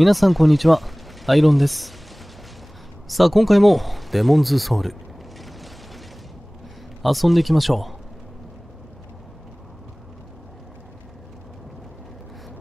皆さんこんにちは、アイロンです。さあ今回もデモンズソウル。遊んでいきましょ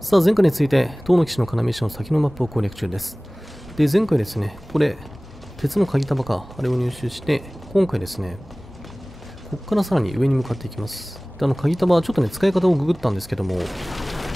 う。さあ前回について、東の騎士の要石の先のマップを攻略中です。で、前回ですね、これ、鉄の鍵束か、あれを入手して、今回ですね、こっからさらに上に向かっていきます。で、あの鍵束はちょっとね、使い方をググったんですけども、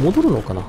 戻るのかな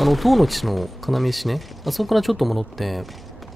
あの、塔の騎士の要石ね、あそこからちょっと戻って、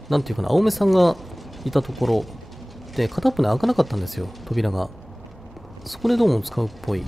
なんていうかな、青目さんがいたところで、片っぽね、開かなかったんですよ、扉が。そこでどうも使うっぽい。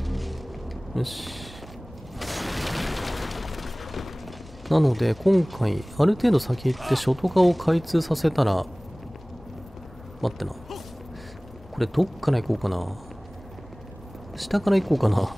よし。なので、今回、ある程度先行って、初トカを開通させたら、待ってな。これ、どっから行こうかな。下から行こうかな。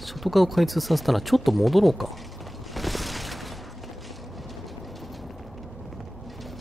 初トカを開通させたら、ちょっと戻ろうか。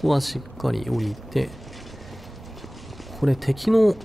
こはしっかり降りて、これ敵の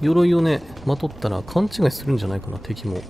鎧をね、まとったら勘違いするんじゃないかな、敵も。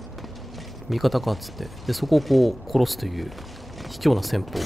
味方かっつって。で、そこをこう殺すという卑怯な戦法。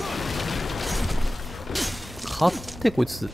買ってこいつ。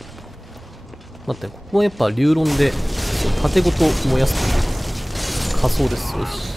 待って、ここはやっぱ流論で、そう盾ごと燃やすという仮想です。よし。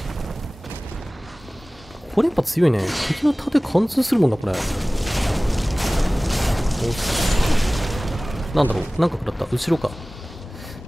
これやっぱ強いね。敵の盾貫通するもんだ、これ。なんだろうなんか食らった。後ろか。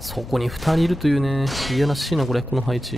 そこに2人いるというね。いやらしいな、これ。この配置。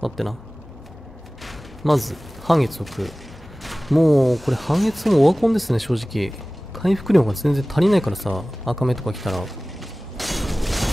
待ってな。まず、半月を食う。もう、これ半月もオワコンですね、正直。回復量が全然足りないからさ、赤目とか来たら。こ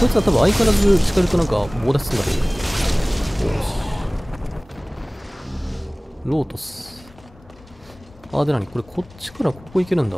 いつは多分相変わらず力となんか棒出すんだけど。よし。ロートス。あ、でなにこれこっちからここ行けるんだ。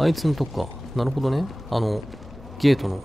あいつのとこか。なるほどね。あの、ゲートの。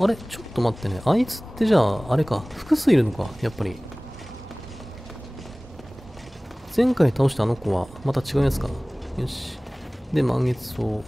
あれ？ちょっと待ってね。あいつってじゃあ、あれか。複数いるのか。やっぱり。前回倒したあの子は、また違うやつか。よし。で、満月草。ここ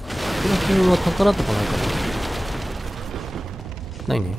ら辺は宝とかないかな。ないね。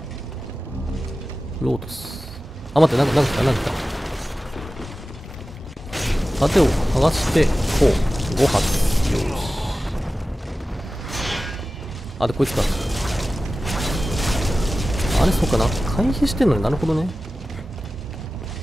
ロートス。あ、待って、なんか、なんか来た、なんか来た。盾を剥がして、こう。5発。よし。あ、で、こいつか。あれ、そうかな。回避してんのになるほどね。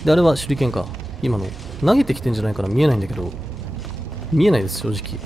で、あれは手裏剣か。今の。投げてきてんじゃないから見えないんだけど。見えないです、正直。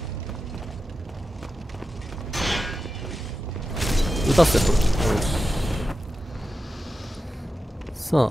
撃たせと。よし。さ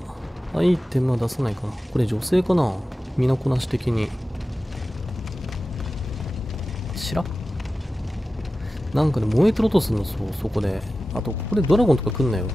あ、アイテムは出さないかな。これ女性かな身のこなし的に。ちらなんかね、燃えてる音するの、そう、そこで。あと、ここでドラゴンとか来んなよ。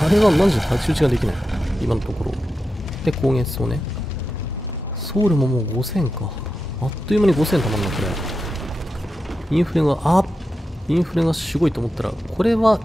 あれはマジで太刀打ちができない。今のところ。で、高原層ね。ソウルももう5000か。あっという間に5000たまんな、これ。インフレが、あインフレがすごいと思ったら、これは、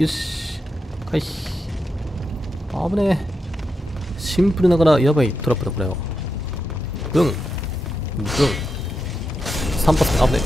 よし。回避。危ねえ。シンプルながらやばいトラップだ、これは。ブン。ブン。3発目、危ね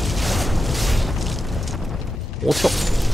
え。おっしょ。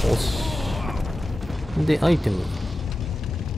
よし。で、アイテム。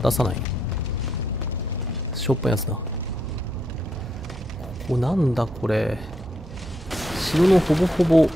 出さない。しょっぱいやつだ。ここなんだこれ。城のほぼほぼ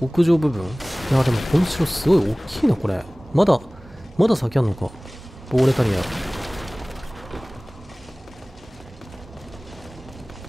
屋上部分いや、でもこの城すごい大きいな、これ。まだ、まだ先あんのか。ボーレタリア。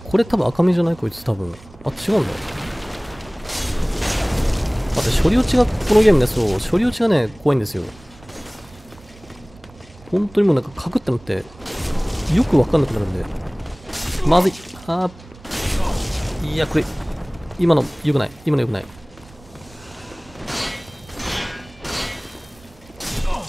これ多分赤身じゃない？こいつ多分。あ、違うんだ。待って、処理落ちが、このゲームね、そう、処理落ちがね、怖いんですよ。本当にもうなんかカクってなって、よくわかんなくなるんで。まずい。あ。いや、これ、今の良くない。今の良くない。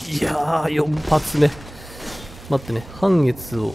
いやー、4発目。待ってね、半月を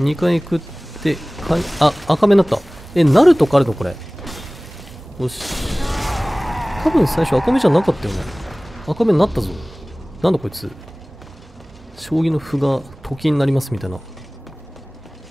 2回食って、かいあ、赤目になった。え、なるとかあるのこれ。よし。多分最初赤目じゃなかったよね。赤目になったぞ。なんだこいつ。将棋の歩が時になりますみたいな。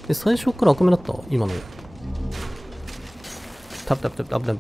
え、最初から赤目だった？今の。タプタプタプタプタプ。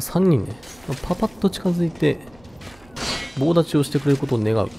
そう、3人ね。パパッと近づいて、棒立ちをしてくれることを願う。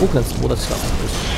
多くのやつ棒立ちか。よし。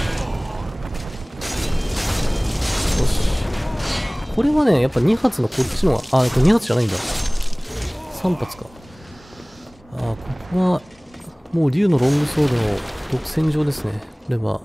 これはね、やっぱ2発のこっちのが、あ、これ2発じゃないんだ。3発か。あ、ここは、もう竜のロングソードの独占上ですね。これは、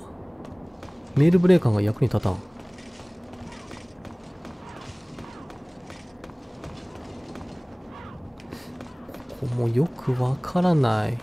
メールブレーカーが役に立たん。ここもよくわからない。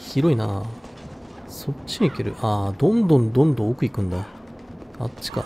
広いなそっちに行ける。ああ、どんどんどんどん奥行くんだ。あっちか。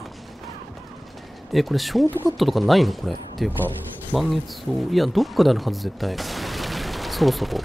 え、これショートカットとかないのこれ？っていうか、満月を、いや、どっかであるはず、絶対。そろそろ。こ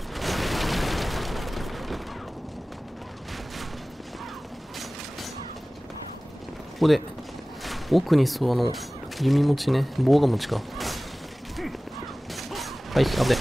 こで、奥にそう、あの、弓持ちね、棒が持ちか。はい、危ね。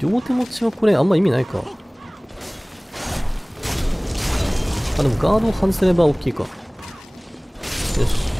両手持ちはこれあんま意味ないか。あ、でもガードを外せれば大きいか。よし。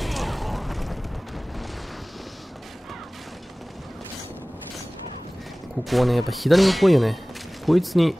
ここはね、やっぱ左が怖いよね。こいつに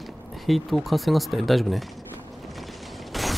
ヘイトを稼がせて大丈夫ね。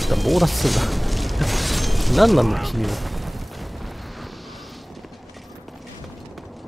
だ棒出すんだ。何なんだ、君は。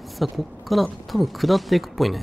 さあ、こっから多分下っていくっぽいね。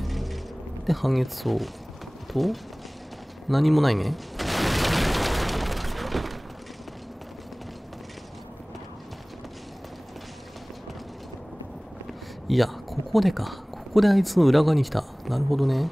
で、半月層と、何もないね。いや、ここでか。ここであいつの裏側に来た。なるほどね。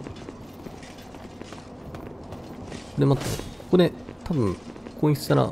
で、待って。ここで、多分、攻撃したら、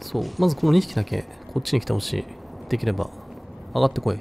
そう。まずこの2匹だけ、こっちに来てほしい。できれば。上がってこい。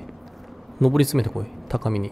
登り詰めてこい。高みに。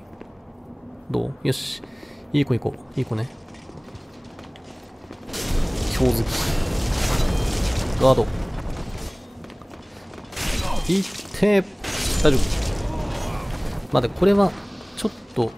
どう？よし。いい子いい子。いい子ね。強好き。ガード。いって大丈夫。待って、これは、ちょっと、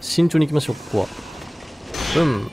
慎重に行きましょう、ここは。ブン。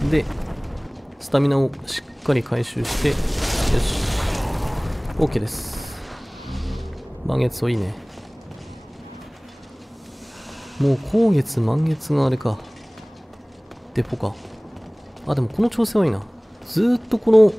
ブン。で、スタミナをしっかり回収して、よし。OK です。満月をいいね。もう光月満月があれか。デポか。あ、でもこの調整はいいな。ずっとこの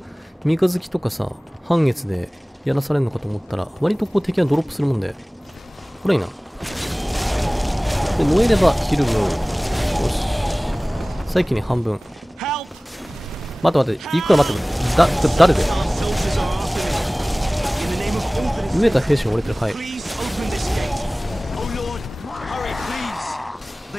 三日月とかさ、半月でやらされるのかと思ったら、割とこう敵がドロップするもんで、これいいな。で、燃えれば昼分。よし。再起に半分。待って待って、いくら待ってだ、誰で飢えた兵士が折れてる。はい。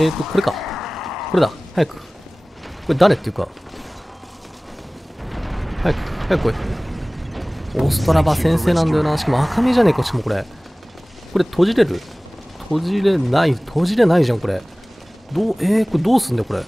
えっ、ー、と、これか。これだ。早く。これ誰っていうか。早く、早く来い。オーストラバ先生なんだよな。しかも赤身じゃねえか、しかもこれ。これ閉じれる？閉じれない。閉じれないじゃん、これ。どう、えー、これどうすんだよ、これ。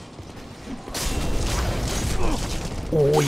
おい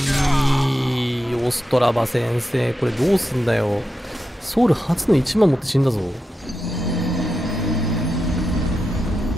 オーストラバ先生。これどうすんだよ。ソウル初の1万持って死んだぞ。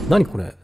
何これ？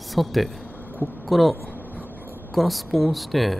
さて、こっから、こっからスポーンして、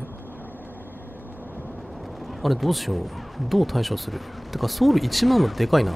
あれどうしよう？どう対処する？てか、ソウル1万のでかいな。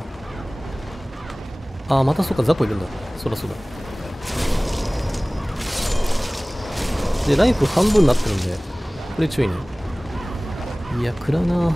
あー、またそっか、ザコいるんだ。そらそうだ。で、ライフ半分になってるんで、これ注意ね。いや、食らな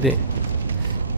で、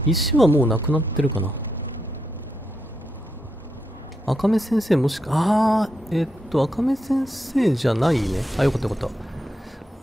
石はもうなくなってるかな。赤目先生もしか、あー、えー、っと、赤目先生じゃないね。あ、よかったよかっ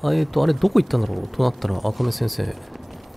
た。あ、えー、っと、あれどこ行ったんだろう？となったら赤目先生。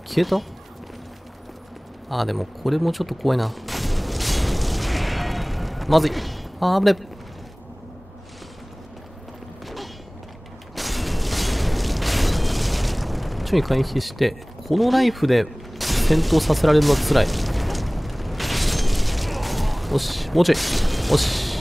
消えた？あー、でもこれもちょっと怖いな。まずい。あー、危ねちょい回避して、このライフで戦闘させられるのは辛い。よし、もうちょい。よし。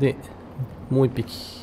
でもう一匹。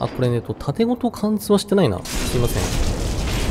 あこれねと縦ごと貫通はしてないな。すいません。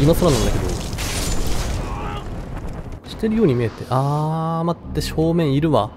今更なんだけど。してるように見えて。あー待って正面いるわ。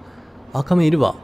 赤目いるわ。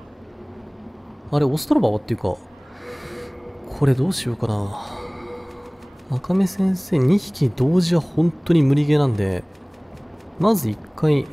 あれ、オストラバはっていうか、これどうしようかな。赤目先生2匹同時は本当に無理ゲーなんで、まず1回、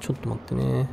ちょっと待ってね。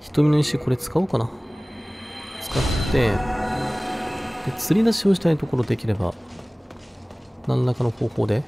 瞳の石これ使おうかな。使って、で、釣り出しをしたいところできれば、何らかの方法で、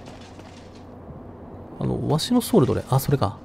あの、わしのソウルどれ？あ、それか。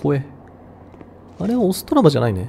声。あれはオストラバじゃないね。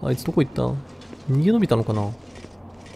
あいつどこ行った？逃げ延びたのかな？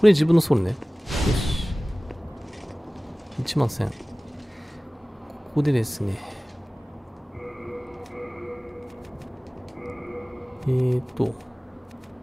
これ自分のソウルね。よし。1万1000。ここでですね。えーと、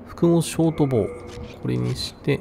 複合ショートボウ。これにして、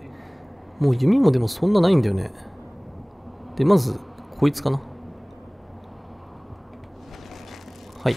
もう弓もでもそんなないんだよね。で、まず、こいつかな。はい。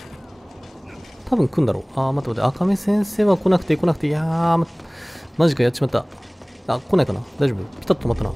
多分来んだろう。あー、待って待って。赤目先生は来なくて来なくて。いやー、マジかやっちまった。あ、来ないかな？大丈夫？ピタッと止まったな。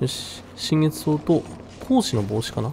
よし。新月草と講師の帽子かな？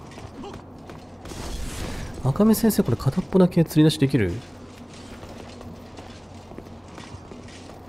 赤目先生これ片っぽだけ釣り出しできる？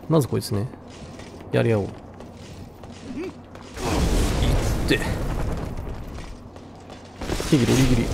まずこいつね。やり合おう。いって。ケギリギリ。よ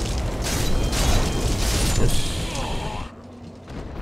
し。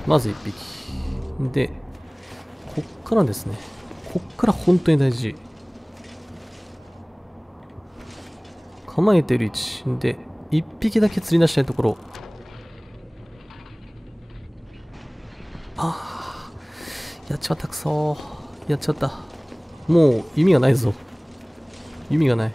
まず1匹。で、こっからですね。こっから本当に大事。構えてる位置で、1匹だけ釣り出したいところ。ああ、やっちまったくそやっちゃった。もう意味がないぞ。意味がない。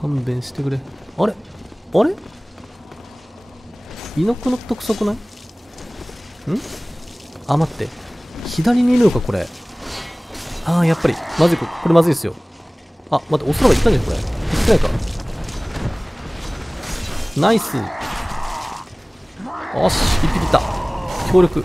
勘弁してくれ。あれ？あれ？いなくなったくさくない？ん？あ、待って。左にいるのか、これ。ああ、やっぱり。まずい、これまずいですよ。あ、待って、お空が行ったんじゃん、これ。行ってないか。ナイス。よし、一匹いった。協力。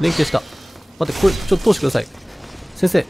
連携した。待って、これ、ちょっと通してください。先生。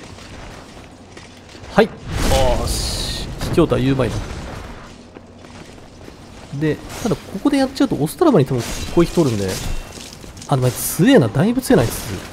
はい。よし。卑怯とは言うまいな。で、ただここでやっちゃうとオストラバに多分攻撃通るんで、あ、でもあ強えな、だいぶ強いな、あいつ。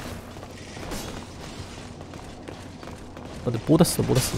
待って、棒出すの、棒出す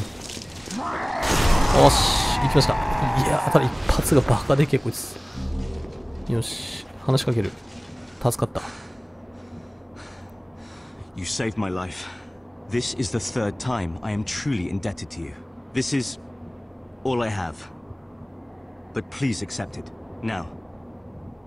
の。よし、行きました。いやー、ただ一発がバカでけえ、こいつ。よし、話しかける。助かった。You saved my life. This is the third time I am truly indebted to you. This is all I have. But please accept it. Now,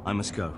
I must go.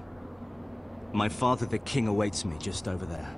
My father the king awaits me just over there.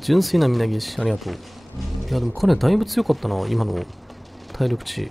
純粋なみなぎし、ありがとう。いや、でも彼だいぶ強かったな、今の体力値。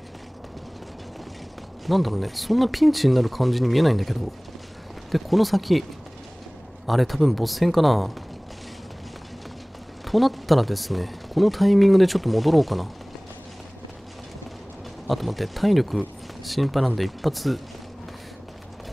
なんだろうね、そんなピンチになる感じに見えないんだけど。で、この先、あれ多分ボス戦かな。となったらですね、このタイミングでちょっと戻ろうかな。あと待って、体力心配なんで一発、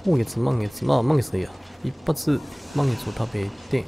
高月、満月、まあ満月でいいや。一発満月を食べて、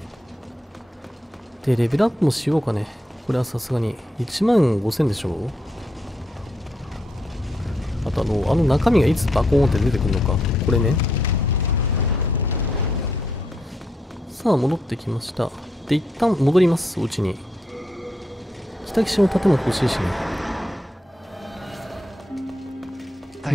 で、レベルアップもしようかね。これはさすがに1万5000でしょあとあの、あの中身がいつバコーンって出てくるのか。これね。さあ、戻ってきました。で、一旦戻ります、お家に。北岸の盾も欲しいしね。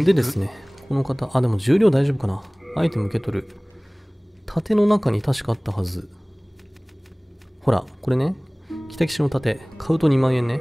でですね、この方、あ、でも重量大丈夫かな。アイテム受け取る。盾の中に確かあったはず。ほら、これね。北騎士の盾、買うと2万円ね。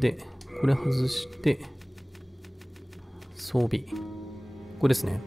で、これ外して、装備。これですね。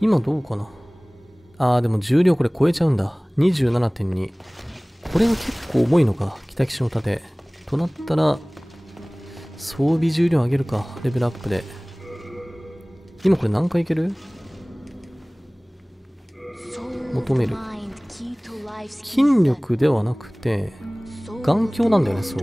今どうかな。あー、でも重量これ超えちゃうんだ。27.2。これは結構重いのか、北騎士の盾。となったら、装備重量上げるか、レベルアップで。今これ何回いける？求める。筋力ではなくて、眼鏡なんだよね、そう。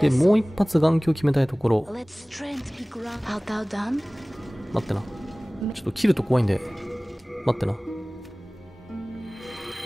で、もう一発眼鏡決めたいところ。待ってな。ちょっと切ると怖いんで、待ってな。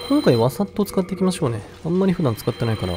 今回ワサットを使っていきましょうね。あんまり普段使ってないから。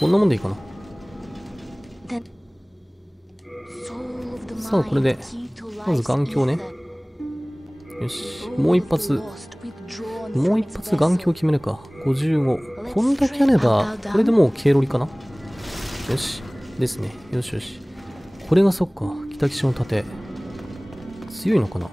こんなもんでいいかな。さあこれでまず眼鏡ね.よし。もう一発。もう一発眼.鏡決めるか。55こんだけあればこれでもうケイロリかな。よし。ですね。よしよし。これがそっか。北岸の盾。強いのかな。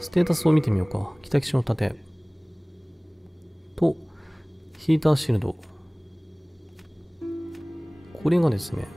ステータスを見てみようか。北岸の盾。とヒーターシールドこれがですね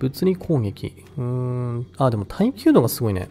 物理攻撃。うーん。あでも耐久度がすごいね。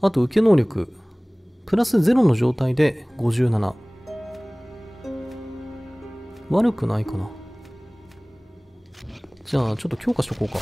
あと受け能力。プラス0の状態で57悪くないかな。じゃあちょっと強化しとこうか。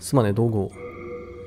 すまね道具を。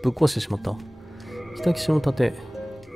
ぶっ壊してしまった。北岸の盾。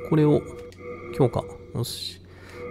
これを強化。よし。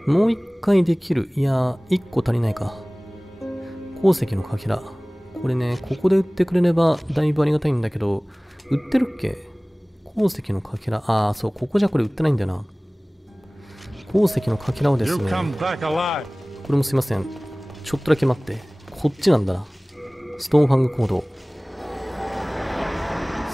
もう一回できるいやー一個足りないか鉱石のかけらこれねここで売ってくれればだいぶありがたいんだけど売ってるっけ？鉱石のかけらああそうここじゃこれ売ってないんだよな鉱石のかけらをですね.これもすいません。ちょっとだけ待って。こっちなんだな。ストーンファングコード。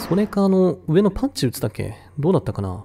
それかあの、上のパンチ打つだっけ？どうだったかな？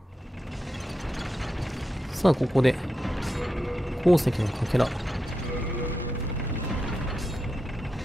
さあ、ここで、鉱石のかけら。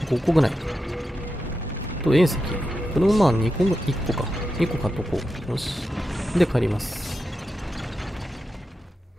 5個ぐらい。と、A 石。これもまあ2個ぐ、1個か。1個買っとこう。よし。で、帰ります。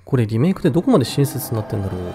これリメイクでどこまで親切になってんだろう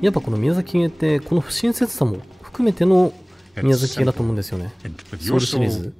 やっぱこの宮崎系ってこの不親切さも含めての宮崎系だと思うんですよねソウルシリーズ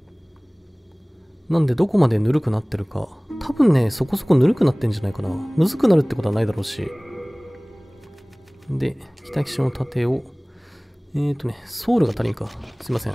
なんでどこまでぬるくなってるか多分ねそこそこぬるくなってんじゃないかなむずくなるってことはないだろうしで北岸の盾をえーとねソウルが足りんかすいません.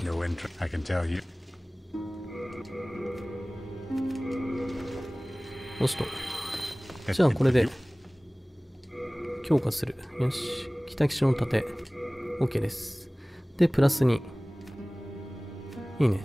押しとじゃあこれで強化する。よし。北岸の盾。OK です。で、プラス2。いいね。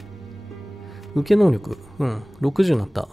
受け能力。うん。60になった。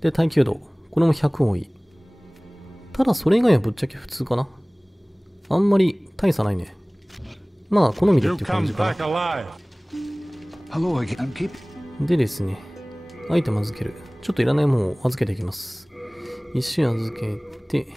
で、耐久度。これも100多い。ただ、それ以外はぶっちゃけ普通かな。あんまり大差ないね。まあ、好みでっていう感じかな。でですね。アイテム預ける。ちょっといらないものを預けていきます。石預けて、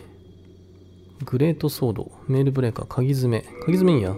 グレートソード、メールブレーカー、鍵爪。鍵爪いいや。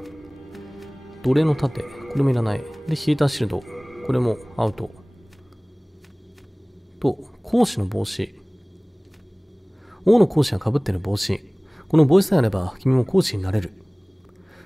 奴隷の盾、これもいらない。で、ヒーターシールド、これもアウト。と、講師の帽子。王の講師が被ってる帽子。この帽子さえあれば、君も講師になれる。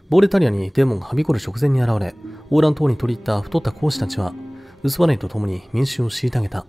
ボーレタリアにデーモンがはびこる直前に現れ、オーラン島に取り入った太った講師たちは、薄笑いと共に民衆を虐げた。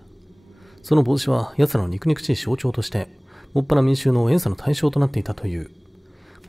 その帽子は奴らの肉々しい象徴として、もっぱら民衆の遠査の対象となっていたという。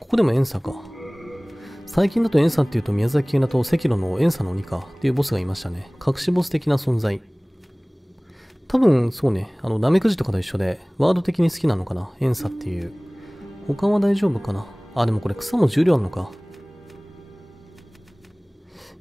ここでも遠査か。最近だと遠査っていうと宮崎県だと赤炉の遠査の鬼かっていうボスがいましたね。隠しボス的な存在。多分そうね、あの、ナメクジとかと一緒で、ワード的に好きなのかな、遠査っていう。他は大丈夫かな。あ、でもこれ草も重量あるのか。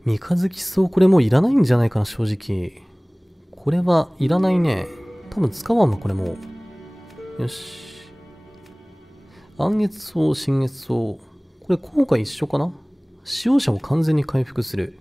三日月草これもういらないんじゃないかな、正直。これはいらないね。多分使わんわ、これもう。よし。暗月草、新月草。これ効果一緒かな？使用者を完全に回復する。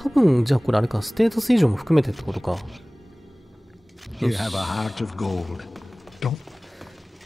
多分、じゃあこれあれか、ステータス以上も含めてってことか。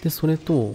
で、それと、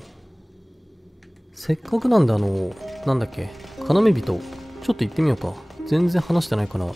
せっかくなんであの、なんだっけ、要人、ちょっと行ってみようか。全然話してないから。こ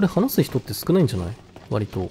れ話す人って少ないんじゃない？割と。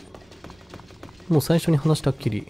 もう最初に話したっきり。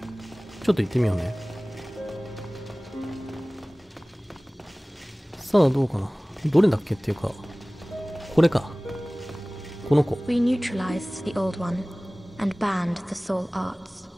ちょっと行ってみようね。さあ、どうかな。どれだっけっていうか、これか。この子。 We neutralized the old one and banned the soul arts.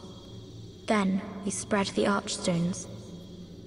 Then we spread the archstones,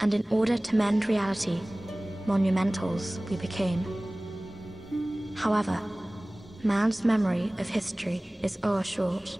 and in order to mend reality, monumentals we became. However, man's memory of history is o'er short,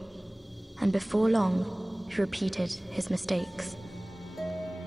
and before long he repeated his mistakes.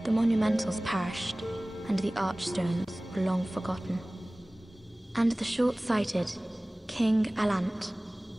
The monumentals perished, and the archstones were long forgotten. And the short sighted King Alant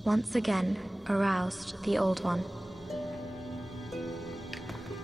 once again aroused the Old One.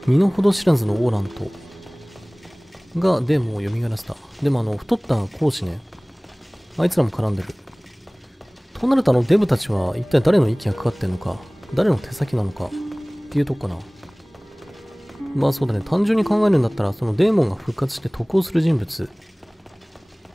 身の程知らずのオーラントがデーモンを蘇らせた。でもあの、太った講師ね。あいつらも絡んでる。となるとあのデブたちは一体誰の息がかかってんのか、誰の手先なのかっていうとこかな。まあそうだね、単純に考えるんだったら、そのデーモンが復活して得をする人物っ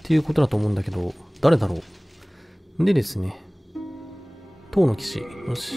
ていうことだと思うんだけど、誰だろう？でですね、塔の騎士。よし。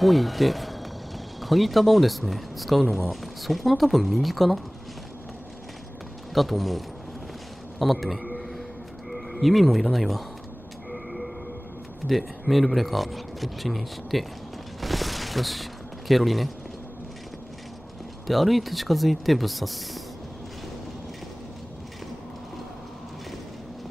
ほいで、鍵束をですね、使うのが、そこの多分右かな？だと思う。あ、待ってね。弓もいらないわ。で、メールブレーカー、こっちにして、よし、ケロリね。で、歩いて近づいてぶっ刺す。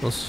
よし。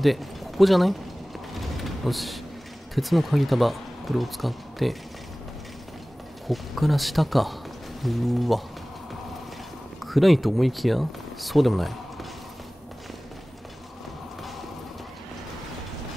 で、ここじゃない？よし。鉄の鍵束、これを使って、こっから下か。うわ。暗いと思いきや、そうでもない。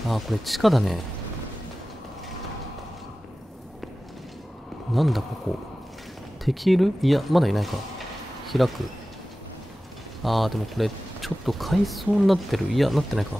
あー、これ地下だね。なんだここ。敵いる？いや、まだいないか。開く。あー、でもこれ、ちょっと階層になってる。いや、なってないか。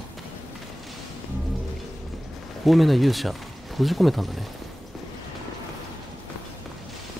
透明な勇者。閉じ込めたんだね。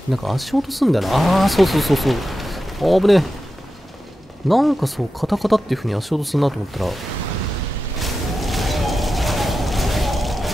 なんか足音すんだよな。あー、そうそうそうそう。あぶね。なんかそう、カタカタっていう風に足音すんなと思ったら、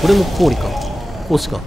これも氷か。講師か。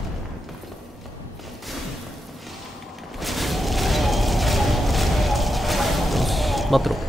待ってろ。こ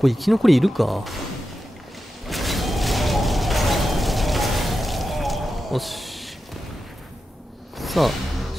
こ生き残りいるかよし。さあ、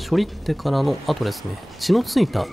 処理ってからの後ですね。血のついた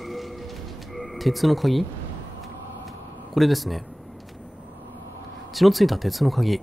鉄の鍵？これですね。血のついた鉄の鍵。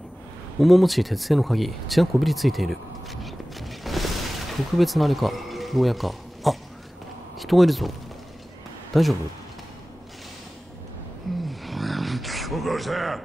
重々しい鉄製の鍵。血がこびりついている。特別なあれか。牢屋か。あ人がいるぞ。大丈夫 Who goes there?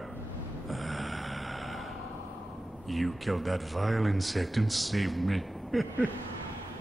You killed that vile insect and saved me.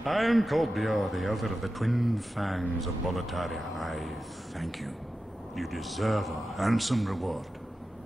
I am called Bior, the elder of the twin fangs of Boletaria. I thank you. You deserve a handsome reward.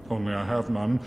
Only I have none.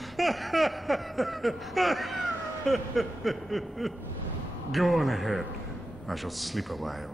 Go on ahead. I shall sleep a while.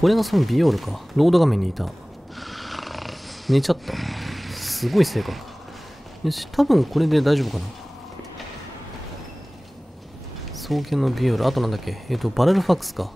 これがそのビオールか。ロード画面にいた。寝ちゃった。すごい性格。よし、多分これで大丈夫かな。双剣のビオール。あとなんだっけ。えっ、と、バラルファックスか。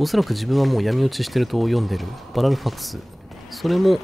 おそらく自分はもう闇落ちしてると読んでる。バラルファクス。それも、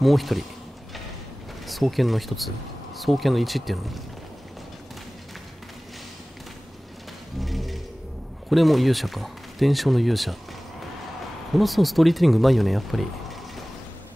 もう一人。双剣の一つ。双剣の1っていうの。これも勇者か。伝承の勇者。この層ストーリーテリングうまいよね、やっぱり。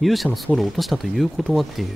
勇者のソウルを落としたということはっていう。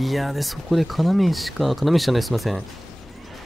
いやで、そこで要石か。要石じゃない、すいません。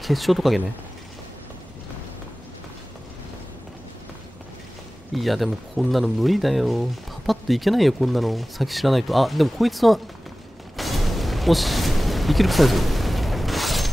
結晶トカゲね。いや、でもこんなの無理だよ。パパッといけないよ、こんなの。先知らないと。あ、でもこいつは、おし。いけるくさいぞ。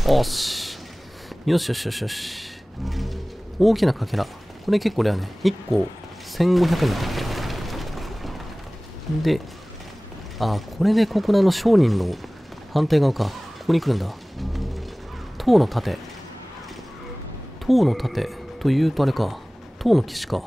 おし。よしよしよしよし。大きなかけら。これ結構レアね。1個1500円だったっけで、あ、これでここのあの商人の反対側か。ここに来るんだ。塔の盾。塔の盾というとあれか。塔の騎士か。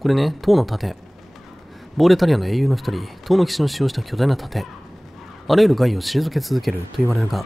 これね、塔の盾。ボーレタリアの英雄の一人、塔の騎士の使用した巨大な盾。あらゆる害を退け続けると言われるが、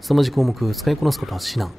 凄まじ項目使いこなすことは至難。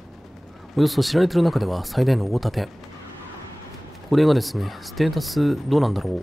およそ知られてる中では最大の大盾。これがですね、ステータスどうなんだろう。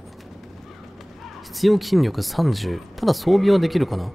必要筋力30。ただ装備はできるかな？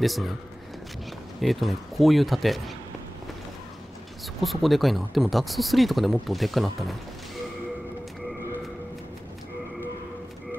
ですね。えっ、ー、とね、こういう盾。そこそこでかいな。でもダクソ3とかでもっとでっかいなったね。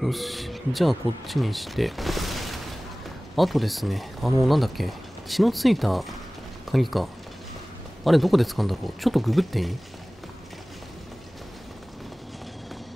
よし。じゃあこっちにして。あとですね、あの、なんだっけ。血のついた鍵か。あれ、どこで使うんだろうちょっとググっていい？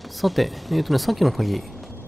さて、えっ、ー、とね、さっきの鍵。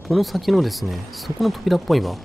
この先のですね、そこの扉っぽいわ。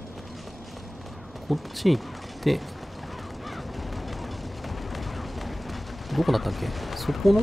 こっち行って、どこだったっけ？そこの？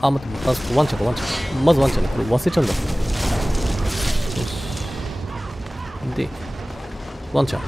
あ、待って、あそこワンちゃんかワンちゃん。まずワンちゃんね。これ忘れちゃうんだ。ワンちゃん。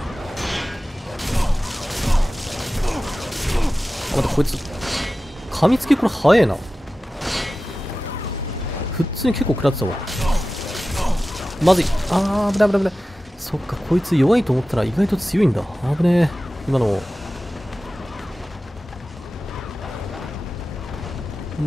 待って、こいつ、噛みつきこれ早えな。普通に結構食らってたわ。まずい。あー、危ない危ない危ない。そっか、こいつ弱いと思ったら意外と強いんだ。危ねえ。今の。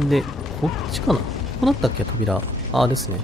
で、こっちかなここだったっけ扉。あーですね。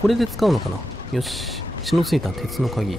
これで使うのかなよし。血のついた鉄の鍵。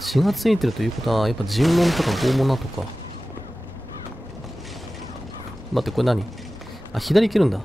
血がついてるということは、やっぱ尋問とか拷問なとか。待って、これ何？あ、左行けるんだ。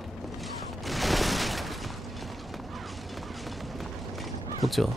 こっちは。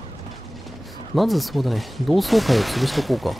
まずそうだね。同窓会を潰しとこうか。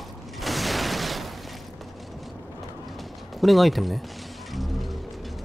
これがアイテムね。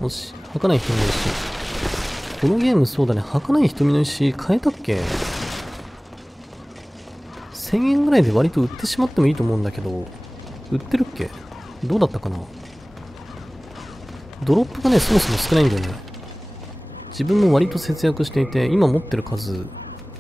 よし。儚い瞳の石。このゲームそうだね。儚い瞳の石変えたっけ？?1000 円ぐらいで割と売ってしまってもいいと思うんだけど、売ってるっけ？どうだったかな？ドロップがね、そもそも少ないんだよね。自分も割と節約していて、今持ってる数、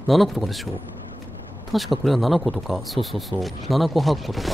7個とかでしょ？確かこれは7個とか、そうそうそう、7個8個とか。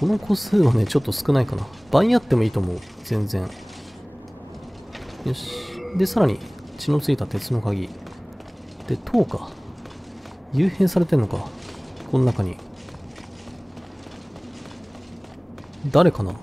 この個数はね、ちょっと少ないかな。倍あってもいいと思う。全然。よし。で、さらに、血のついた鉄の鍵。で、塔か。幽閉されてんのか？この中に。誰かな？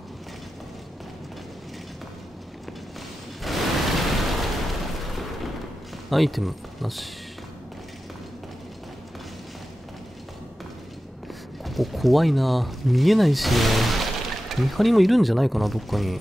アイテムなし。ここ怖いな見えないし。見張りもいるんじゃないかな、どっかに。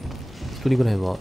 一人ぐらいは。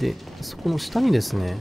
で、そこの下にですね、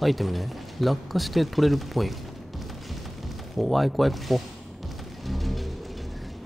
アイテムね、落下して取れるっぽい。怖い怖い、ここ。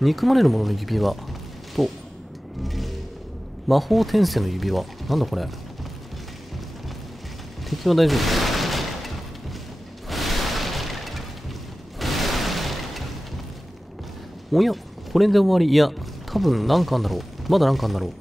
憎まれるものの指輪と、魔法転生の指輪。なんだこれ。敵は大丈夫おやこれで終わりいや多分何かあんだろうまだ何かあんだろう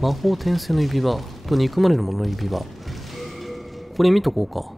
魔法転生の指輪と憎まれるものの指輪これ見とこうか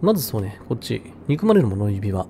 まずそうねこっち憎まれるもの指輪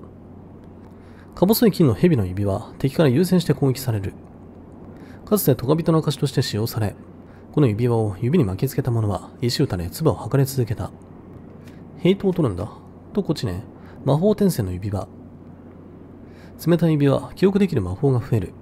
か細い金の蛇の指輪敵から優先して攻撃されるかつてトガビトの証として使用され、この指輪を指に巻きつけた者は石打たれ唾を吐かれ続けた。ヘイトを取るんだ。とこっちね、魔法転生の指輪。冷たい指輪、記憶できる魔法が増える。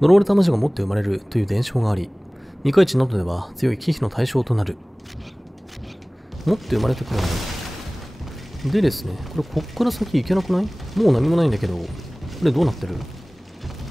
呪われた魔女が持って生まれるという伝承があり、未開地などでは強い忌避の対象となる。持って生まれてくるんだ。でですね、これこっから先行けなくない？もう何もないんだけど、これどうなってる？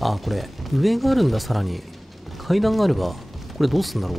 あ、これ、上があるんだ、さらに。階段があれば、これどうすんだろう？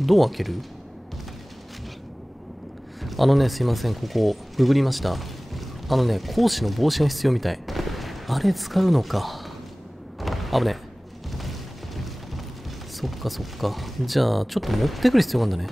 どう開ける？あのね、すいません、ここ、ググりました。あのね、講師の帽子が必要みたい。あれ使うのか。危ねそっかそっか。じゃあ、ちょっと持ってくる必要があるんだね。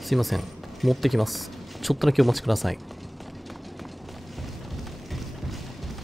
すいません。持ってきます。ちょっとだけお待ちください。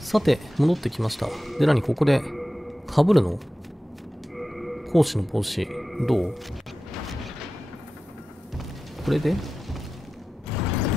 さて、戻ってきました。で、何？ここで、かぶるの？講師の帽子、どう？これで？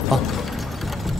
あ、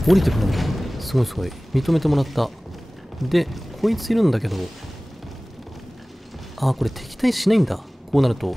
降りてくるんだ。すごいすごい。認めてもらった。で、こいついるんだけど、あ、これ敵対しないんだ。こうなると。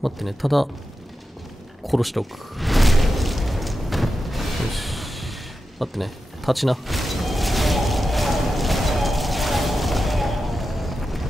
待ってね、ただ、殺しておく。よし。待ってね、立ちな。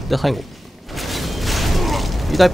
で、背後。痛い。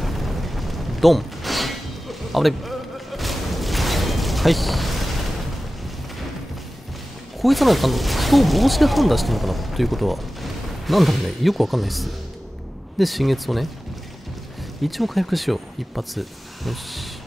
ドン。危ない。はい。こいつなんかあの、人を帽子で判断してるのかな？ということは、なんだろうね。よくわかんないっす。で、新月をね。一応回復しよう。一発。よし。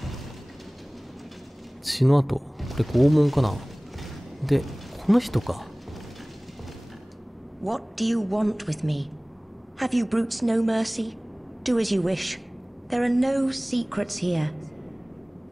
血の跡。これ拷問かなで、この人か。What do you want with me? Have you brutes no mercy? Do as you wish. There are no secrets here.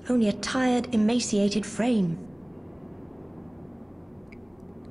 Only a tired, emaciated frame.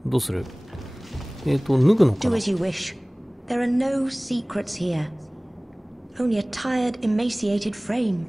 どうするえっ、と、脱ぐのか Do な as you wish. There are no secrets here. Only a tired, emaciated frame.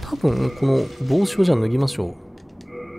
多分、この帽子をじゃあ脱ぎましょ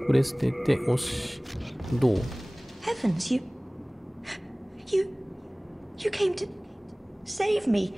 う。これ捨てて、よし。どう Heavens, you. You. You came to save me.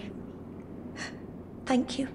Thank you.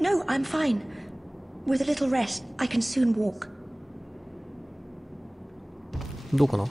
No, I'm fine. With a little rest, I can soon walk. どうかな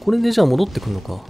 これでじゃあ戻ってくんのか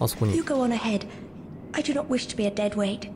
あそこに You。go on ahead. I do not wish to be a dead weight.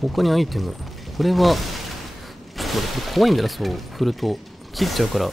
他にアイテム。これは、ちょっと待って、これ怖いんだよな、そう。振ると。切っちゃうから、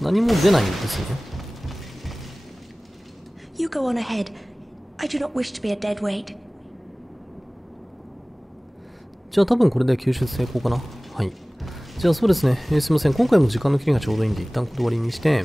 何も出ないんですね。You go on ahead. I do not wish to be a dead weight. じゃあ多分これで救出成功かな。はい。じゃあそうですね、えーすいません。今回も時間の切りがちょうどいいんで、一旦ここで終わりにして、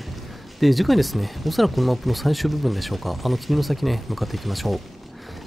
で、次回ですね、おそらくこのマップの最終部分でしょうか。あの霧の先ね、向かっていきましょう。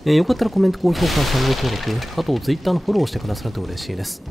えーよかったらコメント、高評価、チャンネル登録、あと Twitter のフォローしてくださると嬉しいです。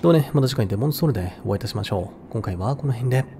ではね、また次回デモンストールでお会いいたしましょう。今回はこの辺で。